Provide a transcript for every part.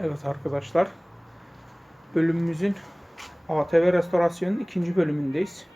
Evet arkadaşlar. Bölümümüzün ATV restorasyonun ikinci bölümündeyiz.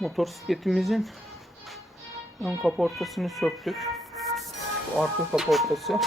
Motosikletimizin ön kaportasını söktük. Bu arka kaportası.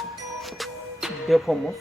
Depomuz.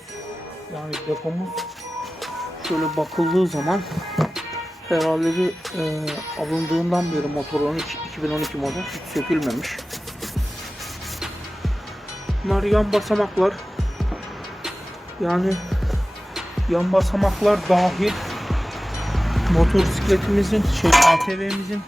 Yani depomuz şöyle bakıldığı zaman herhalde e, alındığından beri motor 12, 2012 model hiç sökülmemiş. Bunlar yan basamaklar. Yani yan basamaklar dahil motosikletimizin şey ATV'mizin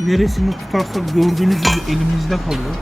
neresini tutarsak gördüğünüz gibi elimizde kalıyor.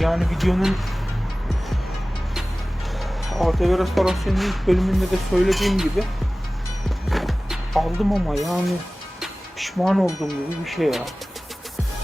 Yani videonun ATV restorasyonun ilk bölümünde de söylediğim gibi aldım ama yani pişman olduğum gibi bir şey ya.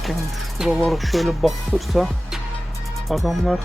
Yani şuralara şöyle bakılırsa adamlar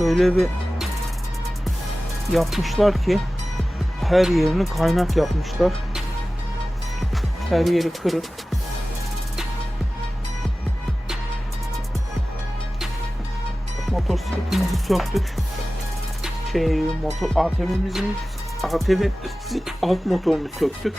öyle bir yapmışlar ki her yerini kaynak yapmışlar. Her yeri kırık. Motosikletimizi söktük. Şey motor ATV'mizin ATV alt motorunu söktük.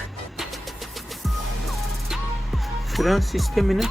Fren sisteminin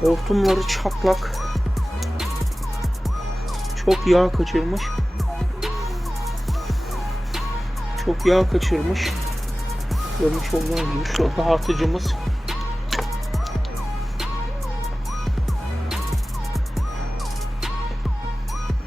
hortumları çatlak. Çok yağ kaçırmış. Çok yağ kaçırmış. Görmüş olduğunuz gibi şu dağıtıcımız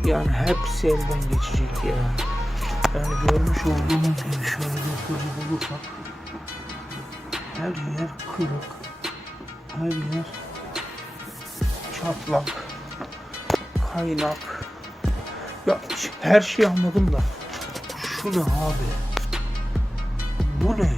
yani hepsi elden geçecek ya. Yani görmüş olduğunuz gibi şöyle bakacak olursak her yer kırık. Her yer çatlak. Kaynak. Ya her şeyi anladım da şu ne abi? Bu ne ya?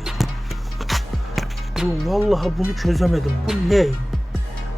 Bu vallahi bunu çözemedim. Bu ne?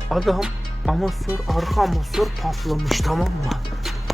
Adam amasör arka amasör patlamış tamam mı?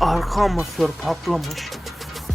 Arka amasör patlamış.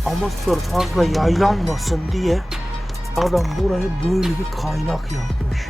Amasör fazla yaylanmasın diye adam burayı böyle bir kaynak yapmış.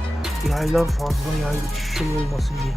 Yaylar fazla yay şey olmasın diye.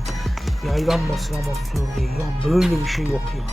Yaylanmasın amasör diye. Ya böyle bir şey yok ya.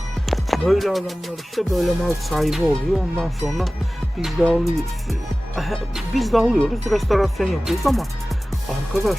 Böyle adamlar işte böyle mal sahibi oluyor. Ondan sonra biz de alıyoruz. Biz de alıyoruz. Restorasyon yapıyoruz ama arkadaş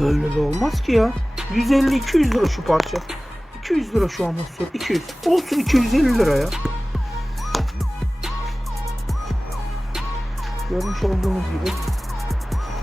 böyle de olmaz ki ya. 150-200 lira şu parça. 200 lira şu amasör. 200. Olsun 250 lira ya. Görmüş olduğunuz gibi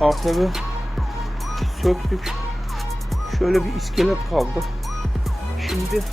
ATV söktük. Şöyle bir iskelet kaldı. Şimdi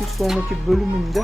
bir sonraki bölümünde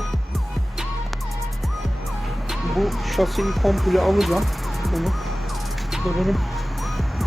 bu şasini komple alacağım. Bunu. Bu benim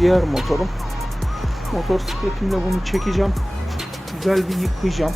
diğer motorum. Motosikletimle bunu çekeceğim. Güzel bir yıkayacağım.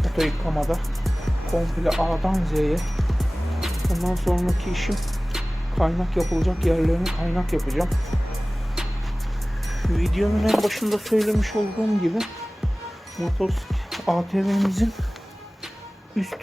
Oto yıkamada. Komple A'dan Z'ye. Ondan sonraki işim kaynak yapılacak yerlerini kaynak yapacağım. Videonun en başında söylemiş olduğum gibi motosiklet ATV'mizin üst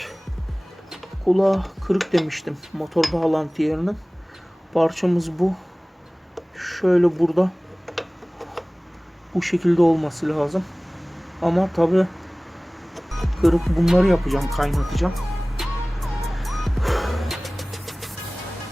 kulağı kırık demiştim. Motor bağlantı yerinin. Parçamız bu. Şöyle burada bu şekilde olması lazım. Ama tabi kırık bunları yapacağım, kaynatacağım.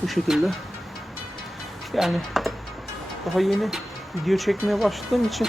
Bu şekilde. Yani daha yeni video çekmeye başladığım için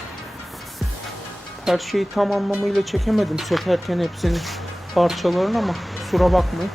her şeyi tam anlamıyla çekemedim sökerken hepsinin parçalarını ama kusura bakmayın.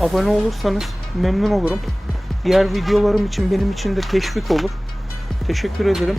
Abone olursanız memnun olurum. Diğer videolarım için benim için de teşvik olur. Teşekkür ederim.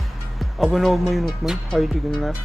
Abone olmayı unutmayın. Hayırlı günler.